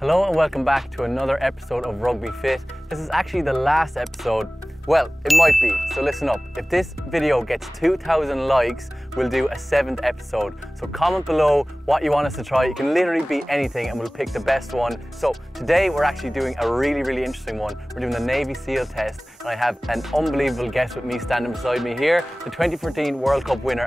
Hello and welcome back to another episode of Rugby Fit. This is actually the last episode. Well, it might be, so listen up. If this video gets 2,000 likes, we'll do a seventh episode. So comment below what you want us to try. It can literally be anything and we'll pick the best one. So today we're actually doing a really, really interesting one. We're doing the Navy SEAL test and I have an unbelievable guest with me standing beside me here, the 2014 World Cup winner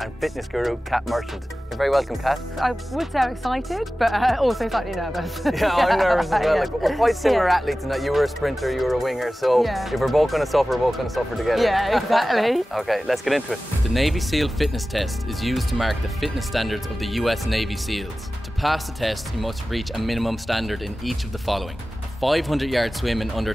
and fitness guru, Kat Merchant. You're very welcome, Kat. I would say I'm excited, but uh, also slightly nervous. Yeah, I'm nervous as well. Yeah. Like, we're quite similar Yeah. athletes in that you were a sprinter, you were a winger. So Yeah. if we're both going to suffer, we're both going to suffer together. Yeah, exactly. Okay, let's get into it. The Navy SEAL fitness test is used to mark the fitness standards of the US Navy SEALs. To pass the test, you must reach a minimum standard in each of the following a 500 yard swim in under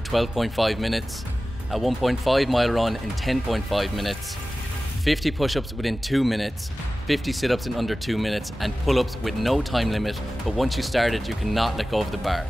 12.5 minutes, a 1.5 mile run in 10.5 minutes, 50 push ups within 2 minutes, 50 sit ups in under 2 minutes, and pull ups with no time limit, but once you start it, you cannot let go of the bar.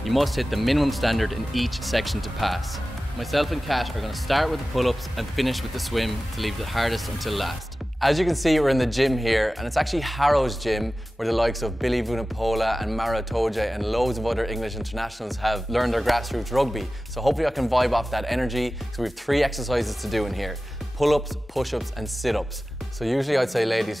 You must hit the minimum standard in each section to pass. Myself and Kat are going to start with the pull ups and finish with the swim to leave the hardest until last. As you can see, we're in the gym here, and it's actually Harrow's gym, where the likes of Billy Vunipola and Maro Itoje and loads of other English internationals have learned their grassroots rugby. So hopefully I can vibe off that energy. So we have three exercises to do in here. Pull-ups, push-ups, and sit-ups. So usually I'd say ladies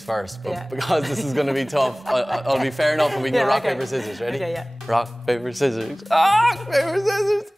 first, but Yeah. because this is gonna be tough, I- I- I'll be fair enough and we can Yeah, go rock, okay. paper, scissors. Ready? Okay, yeah. Rock, paper, scissors. Ah, paper, scissors.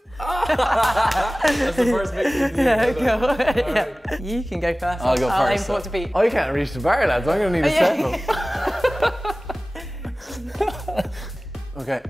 That's the first big Yeah, go. yeah. You can go first. I'll go I'll aim for what to beat. I oh, can't reach the bar, lads. I'm gonna need a Yeah. set Okay.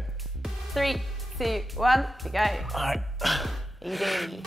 Three, two, one, to go. Alright. Easy.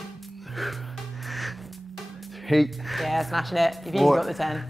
eight, Yeah, smashing it. You've easily Four. got the 10.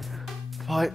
five,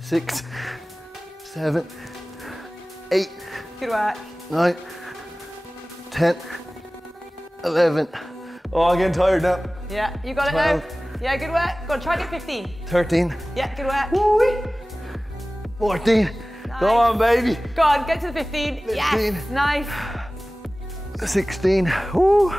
six, seven, eight, Good work. nine, ten, eleven. Oh, I'm getting tired now. Yeah, you got it Twelve. though. Yeah, good work. Go on, try to get 15. Thirteen, Yeah, good work. fourteen. Go on, baby. Go on, get to the 15. Yes, 15. nice. Sixteen. Woo.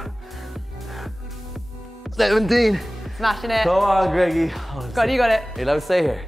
Seventeen. Smashing it. Come on, Greggy. Go on, you got it. Hey, let's stay here.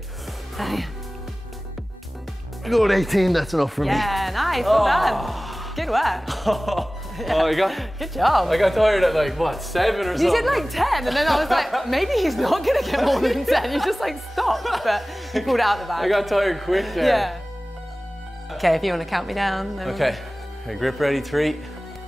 Go to 18, that's enough for me. Yeah, nice. Well done. Good work. Oh, I got, Good job. I got tired at like what seven or You something. did like 10, and then I was like, maybe he's not going to get more than 10. You just like stopped, but you pulled out the bag. I got tired quick there. Yeah. Okay, if you want to count me down. Then Okay. Okay, grip ready. Three,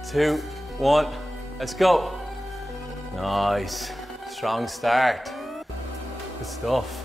two, one. Let's go. Nice. Strong start. Good stuff.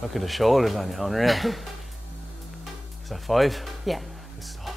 Look at the shoulders on you, unreal. Is that five? Yeah. Good stuff.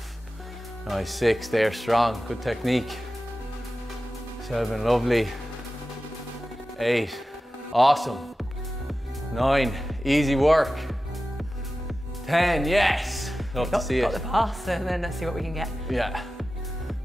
Nice, six there, strong, good technique. Seven, lovely. Eight, awesome. Nine, easy work. Ten, yes. Love to Got, see got it. the pass, and then let's see what we can get. Yeah,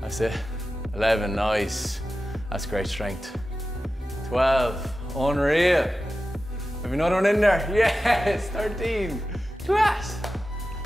that's it. 11, nice. That's great strength. 12, unreal. Have you another one in there? Yes, 13. Yes.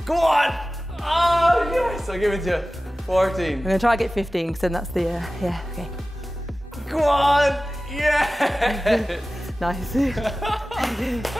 Go on. Oh, yes, I'll give it to you. 14. I'm going to try to get 15, because then that's the, uh, yeah, okay. Go on. Yes. Nice. That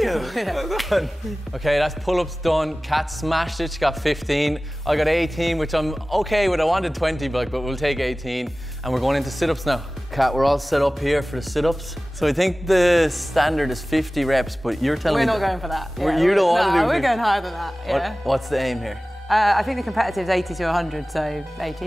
was unreal. Well done. Okay, that's pull-ups done. Kat smashed it. She got 15. I got 18, which I'm okay with. I wanted 20, but, but we'll take 18. And we're going into sit-ups now. Kat, we're all set up here for the sit-ups. So I think the standard is 50 reps, but you're telling we're me not going for that. Yeah, you don't we're- wanna no, do we're 50. going higher than that, What- yeah. what's the aim here? Uh, I think the competitive is 80 to 100, so 80.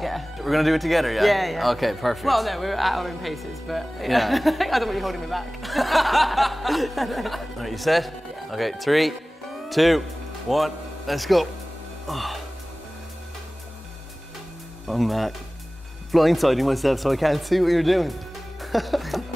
Yeah. We're gonna do it together, yeah? Yeah, yeah. Okay, perfect. Well, no, we're at our own paces, but yeah. I don't want you holding me back. All right, you set? Yeah. Okay, three, two, one, let's go. I'm uh, blindsiding myself so I can't see what you're doing.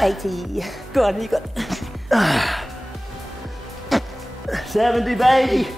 Eighty. Go on, you got. 70, baby.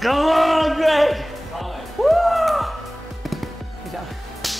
Come on, Greg. Good.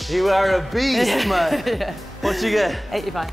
You are a beast, man. What you get? 85.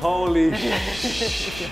Holy sh!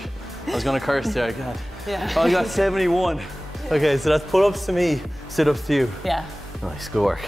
I was gonna curse there, God. Yeah. Oh, I got 71. Okay, so that's pull-ups to me, sit-ups to you. Yeah. Nice, good work.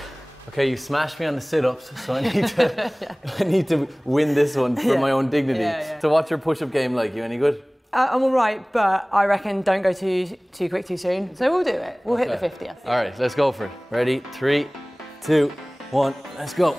Okay, you smashed me on the sit-ups, so I need to, I need to win this one for Yeah. my own dignity. Yeah, yeah. So, what's your push-up game like? You any good? Uh, I'm all right, but I reckon don't go too too quick too soon. So we'll do it. We'll hit the Okay. 50. All right, let's go for it. Ready? Three, two, one. Let's go.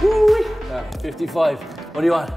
Right, 55. What do you want?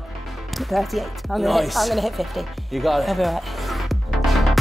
38. I'm gonna, Nice. hit, I'm gonna hit 50. You got it. I'll be right.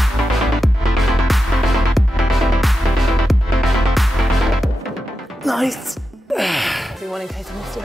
Nice. Do one in case I missed it.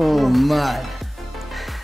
Oh man.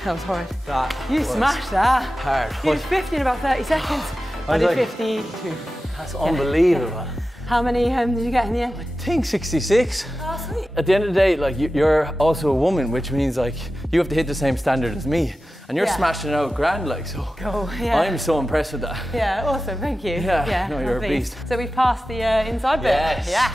That was horrid. That You was smashed that. hard. You did 50 in about 30 seconds. I did like- 52. That's unbelievable. How many um, did you get in the end? I think 66. Oh, sweet. At the end of the day, like you- you're also a woman, which means like you have to hit the same standard as me, and you're Yeah. smashing it out grand, like so. Cool. Yeah. I'm so impressed with that. Yeah, awesome, thank you. Yeah, no, you're a beast. So we've passed the uh, inside bit. Yes. Yeah.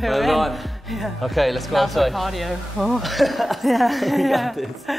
Well We're in. done. Okay, let's go for outside. cardio.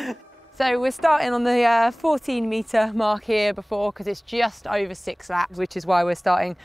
Oh. So we're starting on the uh, 14 metre mark here before because it's just over six laps, which is why we're starting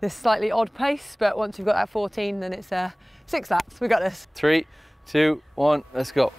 this slightly odd pace. But once we've got that 14, then it's uh, six laps. We got this. Three, two, one, let's go.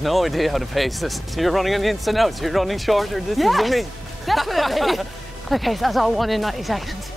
No idea how to pace this. You're running on the ins and outs. You're running shorter distance than me. Definitely. okay, so that's our one in 90 seconds.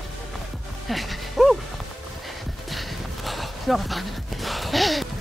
Woo! It's not fun.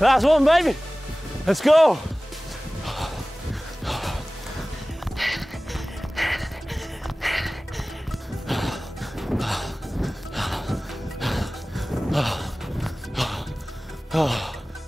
Last one, baby. Let's go.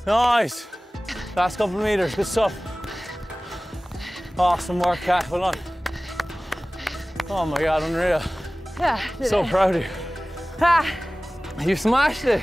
Nice. Last couple of meters, good stuff. Awesome work, Kat. Well done. Oh my God, unreal. Yeah, So it. proud of you. Ah, You smashed it.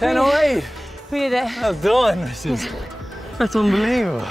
10.08. we did it. Well done, Mrs. That's unbelievable.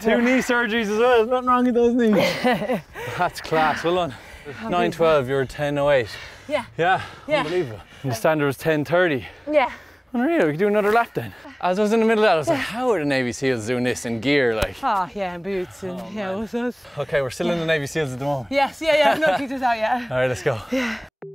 Two knee surgeries as well. Nothing wrong with those knees. That's class. Well done. 9.12, you're 10.08. Yeah. Yeah, Yeah. unbelievable. And the standard was 10.30. Yeah. Unreal, we could do another lap then. As I was in the middle of that, I was like, how are the Navy SEALs doing this in gear? Like, Ah, yeah, and boots and yeah, all sorts. okay, we're still in the Navy SEALs at the moment. Yes, yeah, yeah. I've not kicked us out yet. All right, let's go.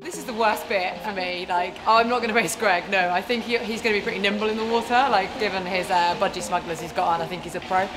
This is the worst bit for me. Like, I'm not going to race Greg. No, I think he, he's going to be pretty nimble in the water. Like, given his uh, budgie smugglers he's got on, I think he's a pro.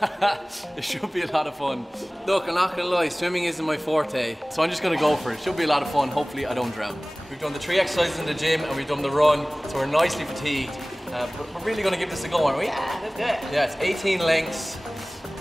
it should be a lot of fun. Look, I'm not gonna lie, swimming isn't my forte, so I'm just gonna go for it. Should be a lot of fun. Hopefully, I don't drown. We've done the three exercises in the gym and we've done the run, so we're nicely fatigued. Uh, but we're really gonna give this a go, aren't we? Yeah, let's do it. Yeah, it's 18 lengths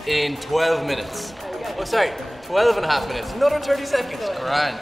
in 12 minutes. Oh, sorry, 12 and a half minutes. Another 30 seconds. Grand.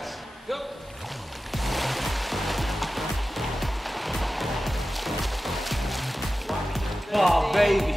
Oh, baby.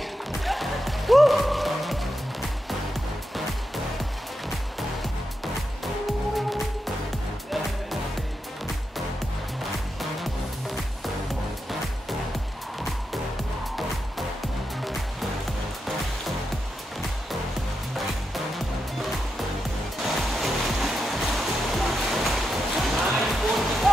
And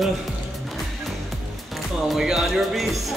Oh my god, you're a beast.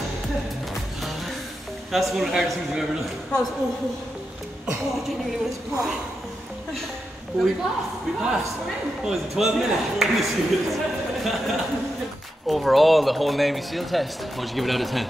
That's one of the hardest things I've ever done. That was awful. Oh, I genuinely was crying. We, we passed. What was it, 12 minutes? Overall, the whole Navy SEAL test, what'd you give it out of 10?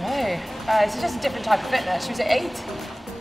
No, uh, it's just a different type of fitness. Should we say eight?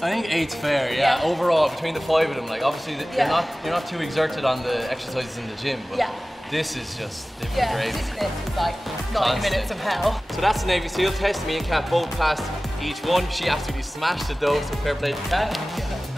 I think eight's fair, yeah. Yeah. Overall, between the five of them, like obviously th- Yeah. you're not you're not too exerted on the exercises in the gym, but Yeah. This is just different Yeah, gravy. this is like nine Constant. minutes of hell. So that's the Navy SEAL test. Me and Kat both passed each one. She absolutely smashed it though, so fair play to Kat.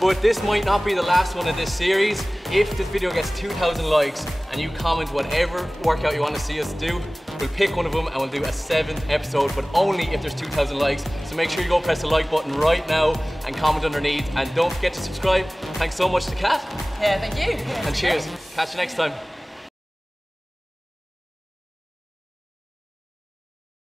But this might not be the last one of this series. If this video gets 2,000 likes and you comment whatever workout you want to see us do, we'll pick one of them and we'll do a seventh episode, but only if there's 2,000 likes. So make sure you go press the like button right now and comment underneath. And don't forget to subscribe. Thanks so much to Kat Yeah, thank you. and cheers. Catch you next time.